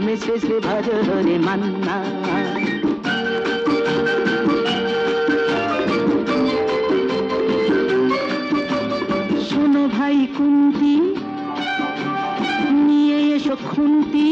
আমি শেষে ভজ হরে মান্না। শোনো ভাই কুন্তি, নিয়ে এসো খুন্তি।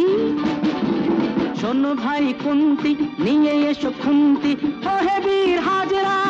শোনো ভাই কুন্তি, নিয়ে এসো খুন্তি। ও হে বীর হাজরা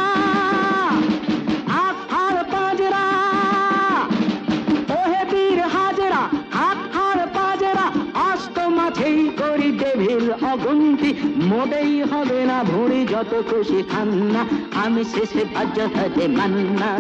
অগুন্তি মোটেই হবে না ভুঁড়ি যত খুশি খান্না আমি শেষে ভাজ্য হতে মান্না।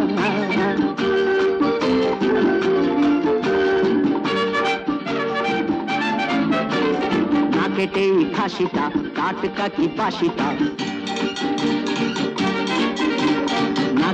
না কেটেই খাসিটা টাটকা কি বাসিটা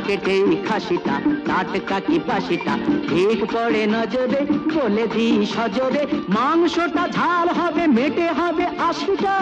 কেটেই খাসিটা টাটকা কি বাসিটা? ঠিক পড়ে নজরে, বলে দি সজরে, মাংসটা ঝাল হবে, মেটে হবে আশিটা।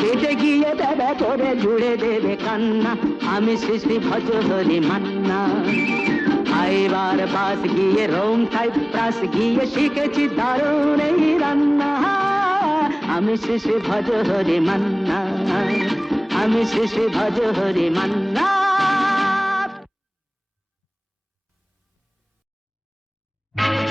কেটে গিয়ে দেবে, করে জুড়ে দেবে কান্না, আমি শ্রী ভজ মান্না। আইবার বাস গিয়ে রোম সাইপ্রাস গিয়ে, শিখেছি দারুণ এই রান্না। আমি শ্রী ভজ মান্না। আমি শেষে ভজ হরে মান্না।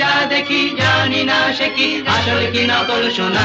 যা দেখি জানি না সে কি। আসল কি নকল শোনা?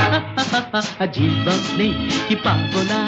জীবনে কি পাবো না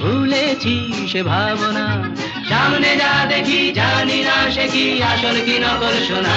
ভুলেছি সে ভাবনা। সামনে যা দেখি জানি না সে কি। আসল কি নকল শোনা?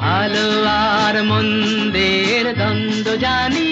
ভালো আর মন্দের দ্বন্দ্ব জানি কে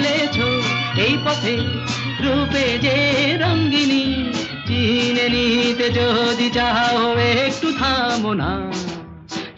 পথে রূপে যে রঙ্গিনী চিনে নিতে যদি চাও একটু থামো না।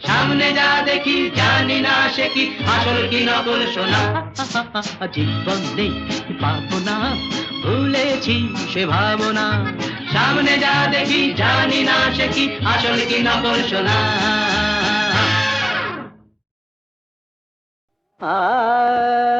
সামনে যা দেখি জানি না সে কি, আসল কি নকল শোনা জীবন নেই, পাবো না, ভুলেছি সে ভাবনা। সামনে যা দেখি জানি না সে কি, আসল কি নকল শোনা বাজে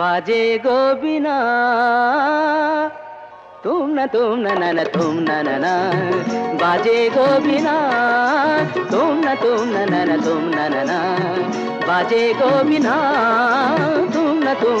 বাজে গো বিনা তুম না তুম না না না তুম না না না বাজে গো বিনা তুম না তুম না না না তুম না না না বাজে গো বিনা তুম না তুম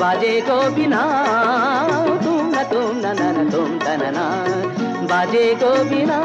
বাজে গোবিনা তুম না তুম না না না তুম না না, বাজে গোবিনা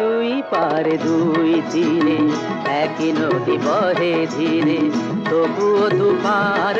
দুই পারে দুই তীরে, একই নদী বহে ধীরে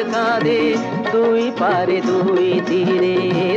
কাঁদে দুই পারে দুই তীরে,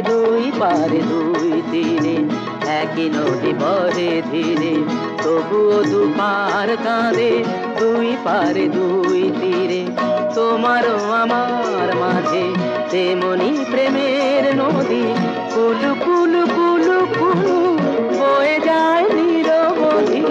দুই পারে দুই তীরে, একই নদী বহে ধীরে, তবুও দুপার কাঁদে দুই পারে দুই তীরে, তোমারও আমার মাঝে তেমনি প্রেমের নদী, কুলু কুলু কুলু কুলু বয়ে যায় নিরবধি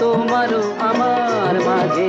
তোমারও আমার মাঝে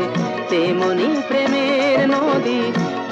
তেমনি প্রেমের নদী,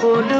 কুলু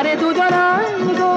দুই পারে দুজনায় গো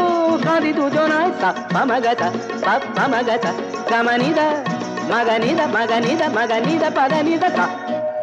কাঁদি দুজনায় সাপ্পা মাগাতা সাপ্পা মাগাতা কামানিদা মাগানিদা মাগানিদা মাগানিদা পাগানিদা সা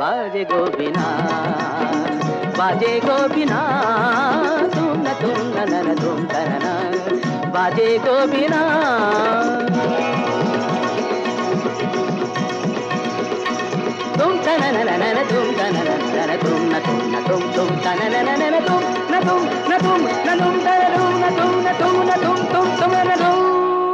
বাজে গোবিনা বাজে গোবিনা তুম না তুম না না না তুম তা না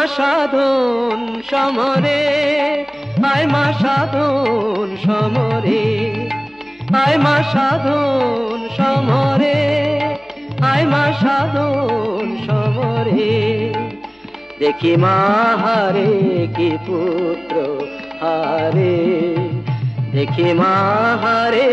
মা সাধন সমরে আয় মা সাধন সমরে আয় মা সাধন সমরে আয় মা সাধন সমরে। দেখি মা হারে কি পুত্র হারে, দেখি মা হারে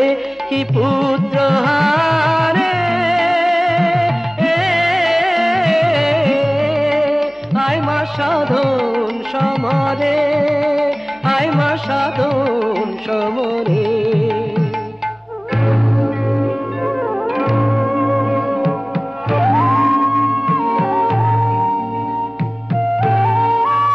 কি পুত্র হারে। আয়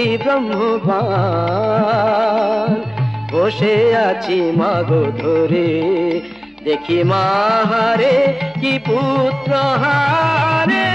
ভক্তি ব্রহ্মবান। বসে আছি মাগো ধরে, দেখি মাহারে কি পুত্র হারে।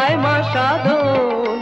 আয় মা সাধন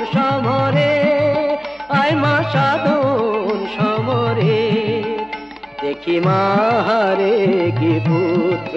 কি পুত্র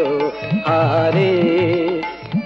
হারে।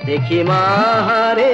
দেখি মাহারে,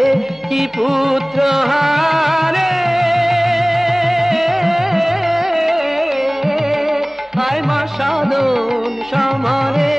কি পুত্র হারে। আয় মা সাধন সমরে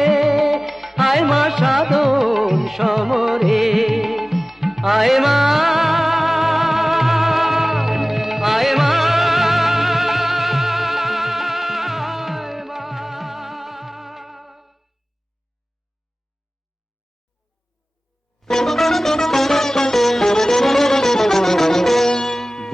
আয় মা সাধন সমরে। আয় মা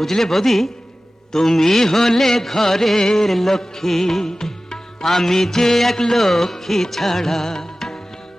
বুঝলে বদি? তুমি হলে ঘরের লক্ষ্মী, আমি যে এক লক্ষ্মী ছাড়া।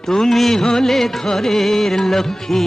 তুমি হলে ঘরের লক্ষ্মী,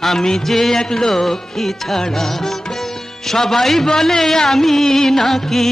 আমি যে এক লক্ষ্মী ছাড়া। সবাই বলে আমি নাকি,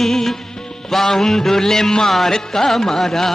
বাউন্ডুলে মার কামারা।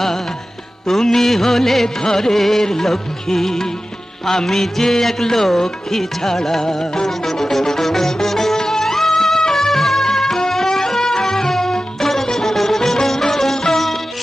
তুমি হলে ঘরের লক্ষ্মী, আমি যে এক লক্ষ্মী ছাড়া।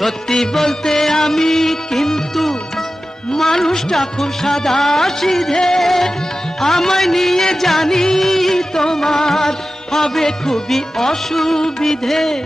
সত্যি বলতে আমি কিন্তু মানুষটা খুব সাদা সিধে। আমায় নিয়ে জানি তোমার হবে খুবই অসুবিধে।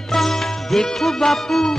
দেখো বাপু,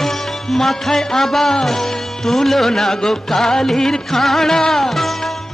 মাথায় আবার তুলো না গো কালির খাড়া।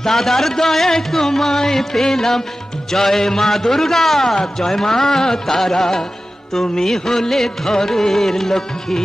দাদার দয়ায় তোমায় পেলাম। জয় মা দুর্গা, জয় মা তারা। তুমি হলে ঘরের লক্ষ্মী।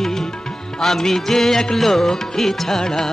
আমি যে এক লক্ষ্মী ছাড়া।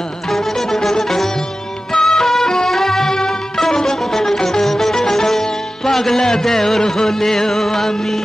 পাগলা দেওর হলেও আমি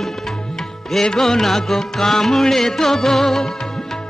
ভেব না গো, কামড়ে দেবো।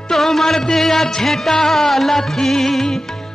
তোমার দেয়া ঝেঁটা লাথি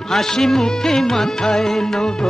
হাসি মুখে মাথায় নেব।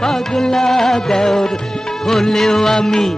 পাগলা দেওর হলেও আমি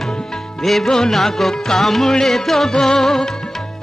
ভেব না গো, কামড়ে দেবো।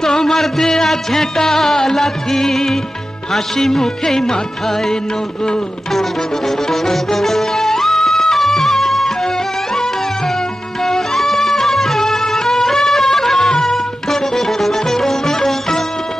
তোমার দেয়া ঝেঁটা লাথি, হাসি মুখে মাথায় নেব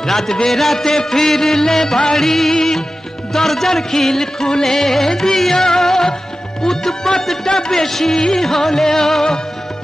রাত বেরাতে ফিরলে বাড়ি, দরজার খিল খুলে দিও। উৎপাতটা বেশি হলেও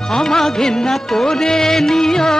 ক্ষমা ঘেন্না করে নিও।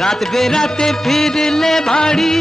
রাত বেরাতে ফিরলে বাড়ি,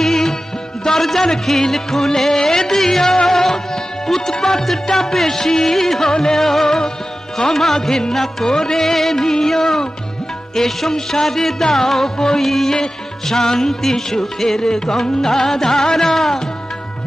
দরজার খিল খুলে দিও। উৎপাতটা বেশি হলেও ক্ষমা ঘেন্না করে নিও। এ সংসারে দাও বইয়ে শান্তি, সুখের গঙ্গা ধারা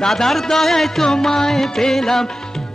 দাদার দয়ায় তোমায় পেলাম।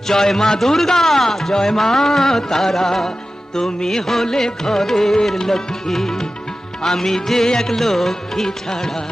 জয় মা দুর্গা, জয় মা তারা। তুমি হলে ঘরের লক্ষ্মী। আমি যে এক লক্ষ্মী ছাড়া,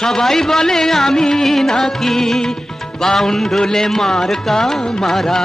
সবাই বলে আমি নাকি। বাউন্ডুলে মার্কা মারা,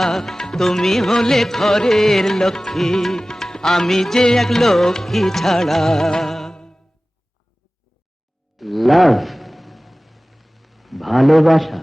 তুমি হলে ঘরের লক্ষ্মী, আমি যে এক লক্ষ্মী ছাড়া। লাভ, ভালোবাসা,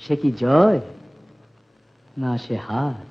সে কি জয় না সে হার?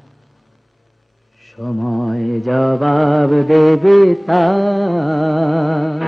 সময় জবাব দেবে তার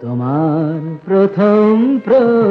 তোমার প্রথম প্রশ্ন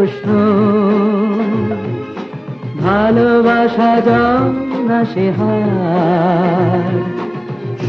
আসে হার।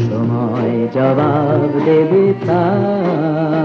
সময় জবাব দেবে তার।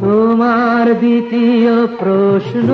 তোমার দ্বিতীয় প্রশ্ন।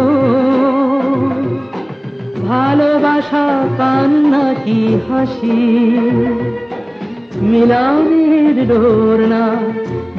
ভালোবাসা কান্না কি হাসি? মিলনের ডোর না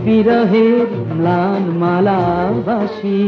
বিরহের ম্লান মালাবাসি।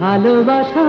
ভালোবাসা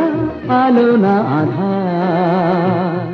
আলো না আধার,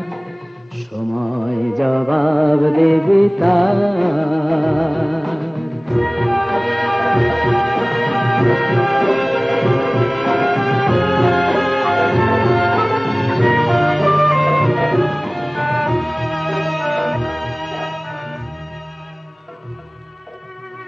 সময় জবাব দেবে তার।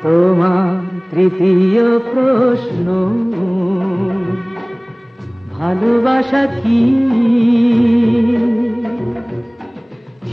তোমার তৃতীয় প্রশ্ন। ভালোবাসা কি?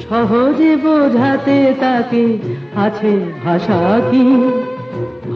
সহজে বোঝাতে তাকে আছে ভাষা কি?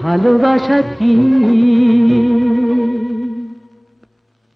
ভালোবাসা কি?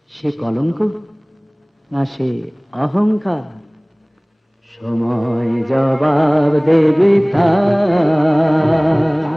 সে কলঙ্ক না সে অহংকার? সময় জবাব দেবে তার।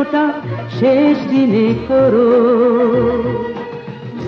প্রশ্নটা শেষ দিনে করো।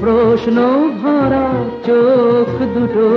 প্রশ্ন ভরা চোখ দুটো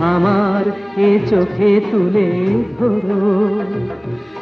আমার এ চোখে তুলে ধরো।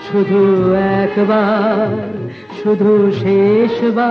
শুধু একবার, শুধু শেষবার।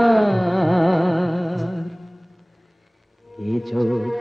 এ চোখ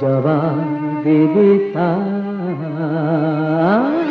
জবাব দেবে তার।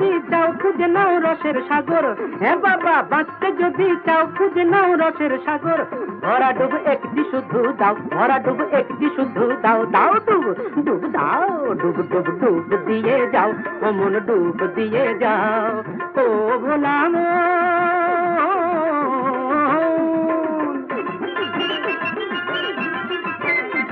যদি চাও খুঁজে নাও রসের সাগর। হ্যাঁ বাবা, বাঁচতে যদি চাও খুঁজে নাও রসের সাগর। ভরা ডুব একটি শুদ্ধ দাও, ভরা ডুব একটি শুদ্ধ দাও দাও ডুব ডুব দাও, ডুব ডুব ডুব দিয়ে যাও ও মন ডুব দিয়ে যাও। ও ভোলাম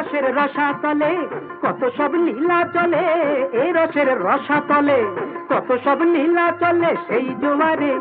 রসের রসা তলে, কত সব লীলা চলে, এই রসের রসা তলে, কত সব লীলা চলে সেই জোয়ারে,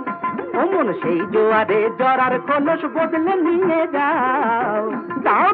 অমন সেই জোয়ারে জরার খোলস বদলে নিয়ে যাও। দাও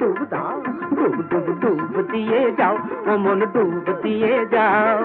ডুব দাও ডুব ডুব ডুব দিয়ে যাও, অমন ডুব দিয়ে যাও।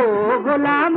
ও গোলাম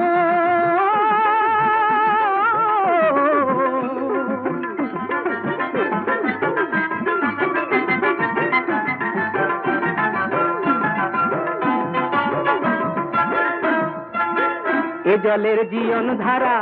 জলের জীবন ধারা,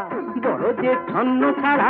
বড় যে ছন্ন ছাড়া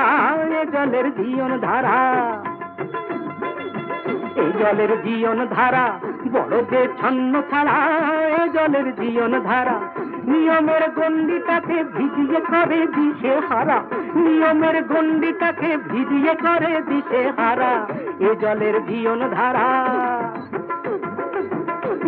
এ জলের জীবন ধারা। এই জলের জীবন ধারা, বড় যে ছন্ন ছাড়া এ জলের জীবন ধারা। নিয়মের গন্ডিটাকে ভিজিয়ে করে দিশে হারা, নিয়মের গন্ডিটাকে ভিজিয়ে করে দিশে হারা এ জলের জীবন ধারা।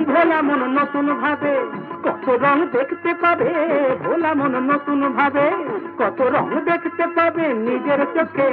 ভোলা মন নতুন ভাবে কত রং দেখতে পাবে? ভোলা মন নতুন ভাবে। কত রং দেখতে পাবে নিজের চোখে?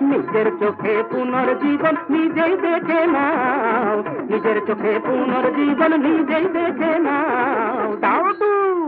নিজের চোখে পুনর্জীবন নিজেই দেখে নাও। নিজের চোখে পুনর্জীবন নিজেই দেখে নাও। দাও ডুব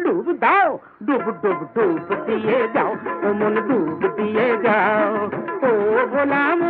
ডুব দাও, ডুব ডুব ডুব দিয়ে যাও। মন ডুব দিয়ে যাও। ও গোলাম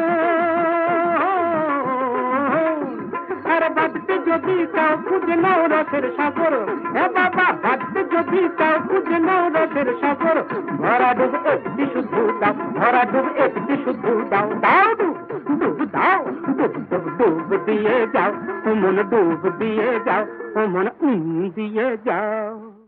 আর বাঁচতে যদি চাও খুঁজে নাও রসের সাগর এ বাবা বাঁচতে যদি চাও খুঁজে নাও রসের সাগর ভরা ডুব একটি শুধু দাও ভরা ডুব একটি শুধু দাও দাও ডুব ডুব দাও ডুব ডুব ডুব দিয়ে যাও ও মন ডুব দিয়ে যাও ও মন উম দিয়ে যাও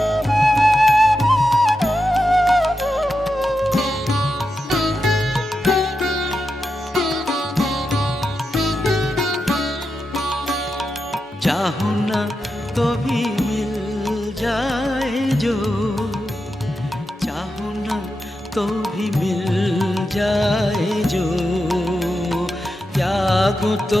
तो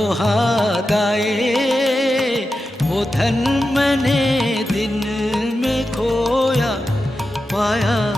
आए वो धन मैंने दिन में खोया पाया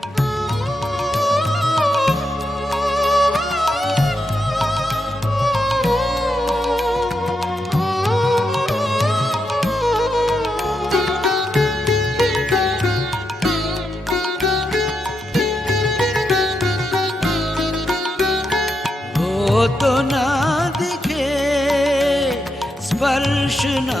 ना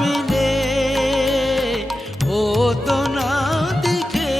मिले हो तो ना दिखे,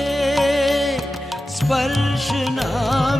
स्पर्श ना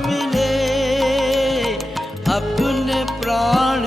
मिले। अपने प्राण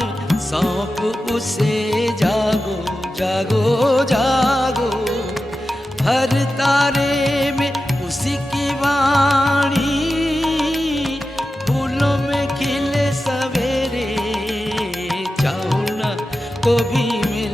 सौंप उसे, जागो जागो जागो। हर तारे में उसी की वाणी, फूलों में खिले सवेरे। चाहो ना तो भी मिल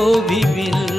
तो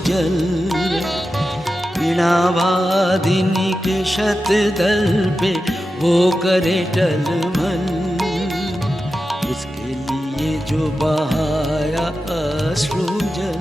अश्रु जल वीणावादिनी के शत दल पे वो करे टलमल उसके लिए जो बहाया अश्रु जल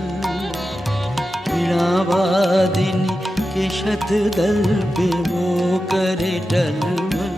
वीणावादिनी के शत दल पे वो करे टलमल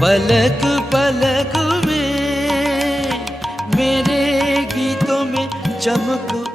पलक पलक में, मेरे गीतों में चमक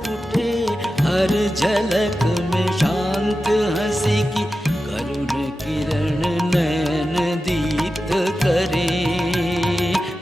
हर झलक में शांत हँसी की करुण किरण नैन दीप करे।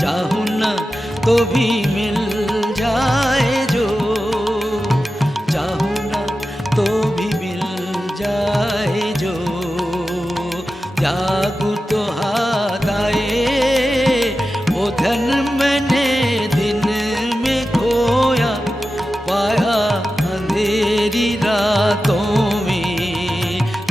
चाहू ना तो भी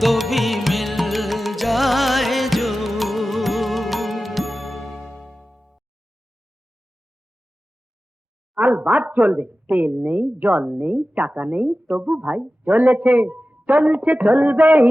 तो भी मिल जाए जो আলবাত চলবে তেল নেই জল নেই টাকা নেই তবু ভাই চলেছে চলছে চলবেই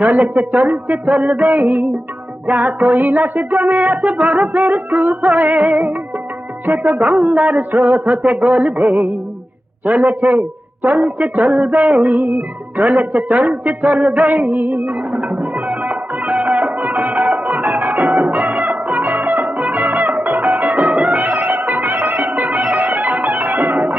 চলেছে চলছে চলবেই যা কৈলাস জমে আছে বরফের স্তূপ হয়ে সে তো গঙ্গার স্রোত হতে গলবেই চলেছে চলছে চলবেই, চলেছে, চলছে চলবেই।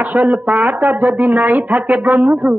আসল পাটা যদি নাই থাকে বন্ধু,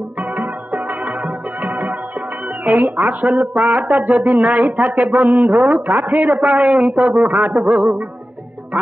এই আসল পাটা যদি নাই থাকে বন্ধু, কাঠের পায়ে তবু হাঁটবো।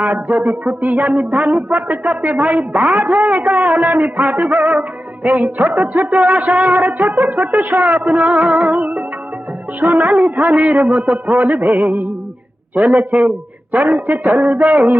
আজ যদি ছুটি আমি ধান পটকাতে ভাই হয়ে গান আমি ফাটব। এই ছোট ছোট আশার ছোট ছোট স্বপ্ন। সোনালি ধানের মতো ফলবেই চলেছে, চলছে, চলবেই,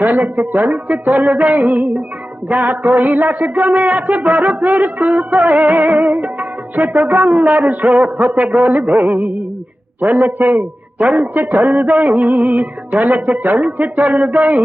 চলেছে, চলছে, চলবেই। যা কৈলাস জমে আছে বরফের স্তূপ সে তো গঙ্গার স্রোত হতে গলবেই। চলেছে চলছে চলবেই চলেছে চলছে চলবেই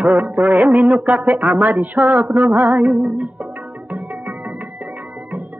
ছোট মিনু কাফে আমারই স্বপ্ন ভাই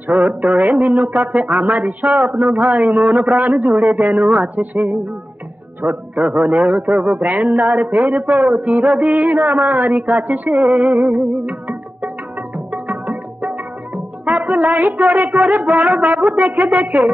ছোট মিনু কাফে আমার স্বপ্ন ভাই মন প্রাণ জুড়ে যেন আছে সে ছোট্ট হলেও তবু গ্র্যান্ডার ফেরবো চিরদিন আমারই কাছে সে। অ্যাপ্লাই করে করে বড় বাবু দেখে। দেখে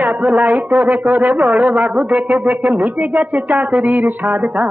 অ্যাপ্লাই করে করে বড় বাবু দেখে দেখে মিটে গেছে চাকরির স্বাদটা।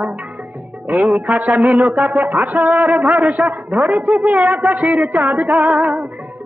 এই খাসা মিনু কাপে আশার ভরসা ধরেছে যে আকাশের চাঁদটা।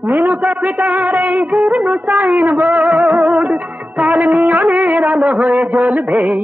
মিনু কাপে তার এই জীর্ণ সাইন বোর্ড কাল নিয়নের আলো হয়ে জ্বলবেই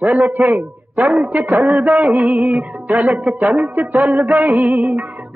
চলেছে, চলছে, চলবেই, চলেছে, চলছে, চলবেই।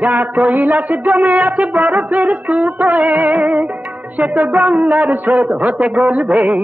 যা কৈলাস জমে আছে বরফের স্তূপ হয়ে সে তো গঙ্গার স্রোত হতে গলবেই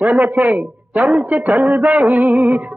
চলেছে, চলছে, চলবেই,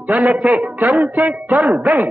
চলেছে, চলছে, চলবেই।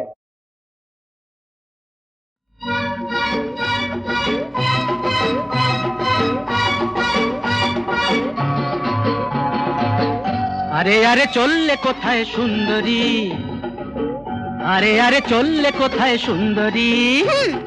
আরে আরে চললে কোথায় সুন্দরী? আরে আরে চললে কোথায় সুন্দরী?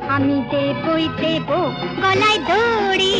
আমি দেবই দেব গলায় দড়ি।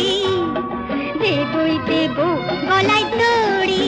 দেবই দেব গলায় দড়ি।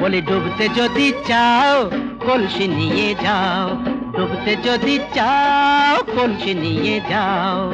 বলে ডুবতে যদি চাও কলসি নিয়ে যাও। ডুবতে যদি চাও কলসি নিয়ে যাও।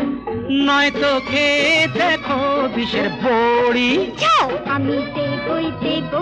নয় তো খেয়ে দেখো বিষের যাও আমি দেবই দেব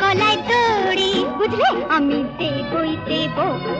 গলায় দড়ি। বুঝলে? আমি দেবই দেব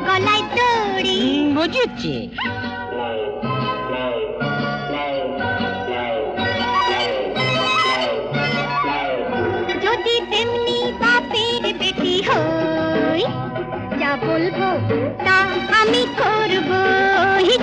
গলায় দড়ি। বুঝেছি। যদি তেমনি বাপের বেটি হই যা বলব তা আমি করব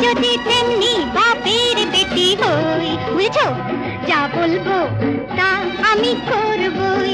যদি তেমনি বাপের বেটি হই বুঝছ? যা বলব তা আমি করবই।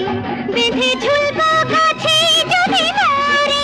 বেঁধে ঝুলবো গাছে যদি মরে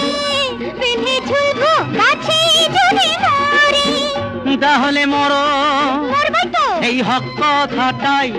বেঁধে ঝুলবো গাছে যদি মরে। তাহলে মরো। মরবই তো। এই হক কথাটাই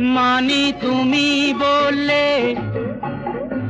মানি তুমি বললে।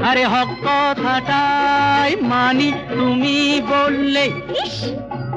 আরে হক কথাটাই মানি তুমি বললে।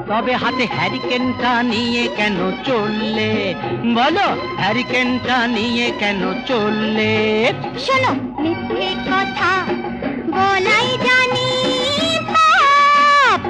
তবে হাতে হ্যারিকেনটা নিয়ে কেন চললে? বলো হ্যারিকেনটা নিয়ে কেন চললে? শোনো মিথ্যে কথা বলাই জানি পাপ।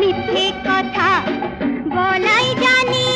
মিথ্যে কথা বলাই জানি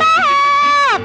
পাপ।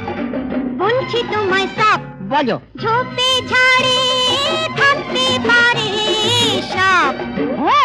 বলছি তোমায় সাপ বলো। ঝোপে ঝাড়ে থাকতে পারে সাপ হ্যাঁ?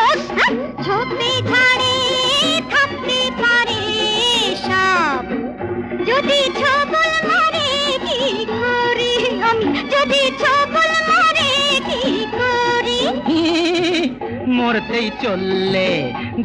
মরতেই চললে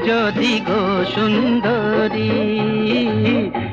যদি গো সুন্দরী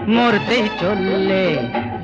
মরতেই চললে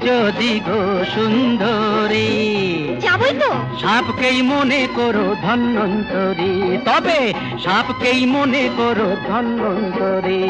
যদি গো সুন্দরী। যাবই তো। সাপকেই মনে করো ধন্বন্তরী তবে সাপকেই মনে করো ধন্বন্তরী।